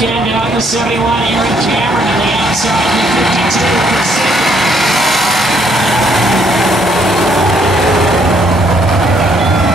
Camden on the 71, Aaron Cameron on the outside, the 52 for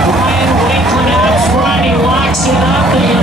Brian Wakeland out front, he locks it up, The go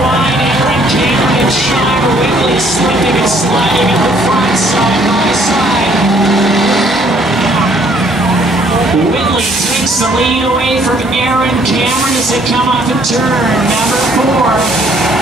wide, Aaron Cameron and Sean Whitley slipping and sliding at the front, side by side. Whitley takes the lead away from Aaron Cameron as they come off a turn, number four.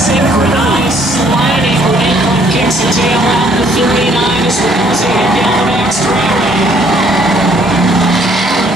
synchronized sliding away kicks a tail out the 39 as well as they hit down the back straightaway.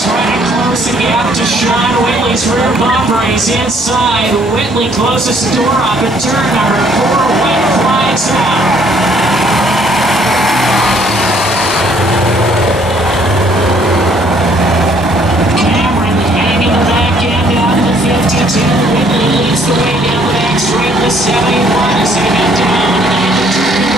Trying to close the gap to Sean Whitley's rear bumper. He's inside. Whitley closes the door off at turn number four.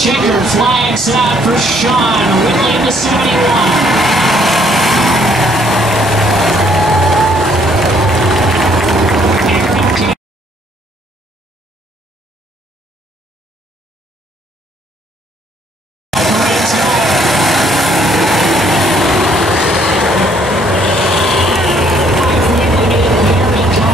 Checker flying side for Sean. Whittling the center.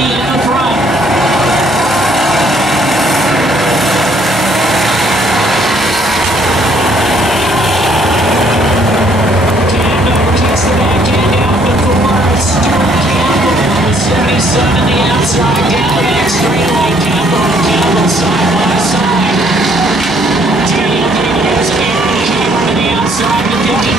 Yeah.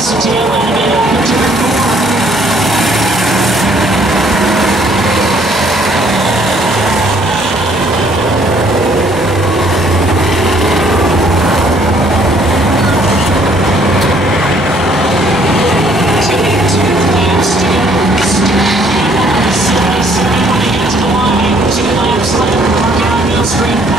Still in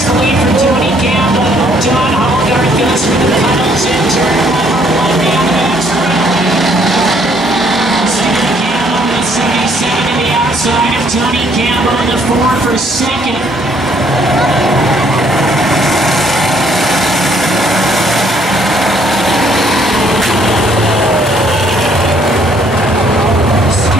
recently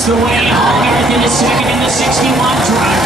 This the way home. Everything is second in the 61 truck.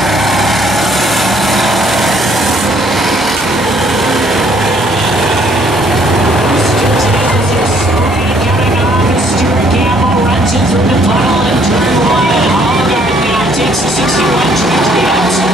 Through the tunnel and turn one, and now takes the 61 to the outside.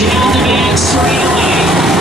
down the back straight away.